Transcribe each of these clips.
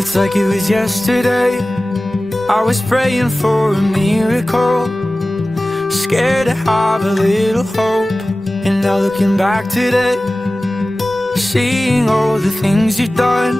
It's like it was yesterday. I was praying for a miracle. Scared to have a little hope. And now looking back today Seeing all the things you've done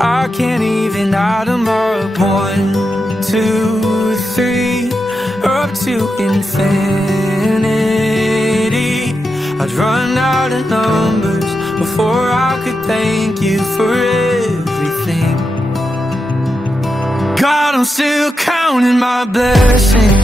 I can't even add them up One, two, three Up to infinity. I'd run out of numbers Before I could thank you for I'm still counting my blessings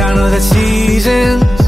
I know that seasons.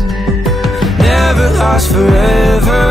Never last forever.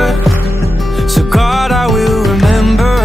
So God, I will remember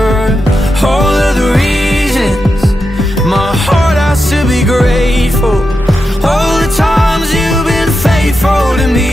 All of the reasons. My heart has to be grateful. All the times you've been faithful to me.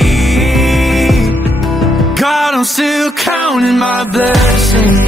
God, I'm still counting my blessings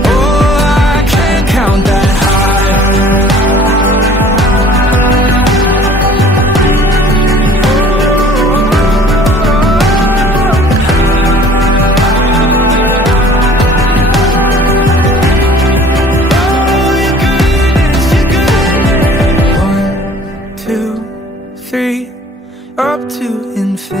up to infinity.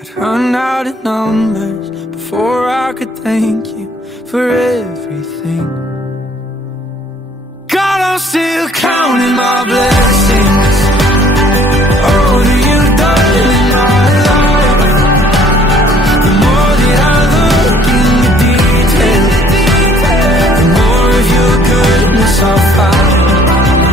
I'd run out of numbers before I could thank you for everything. God, I'm still counting my blessings.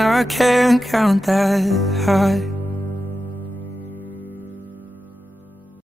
I can't count that high.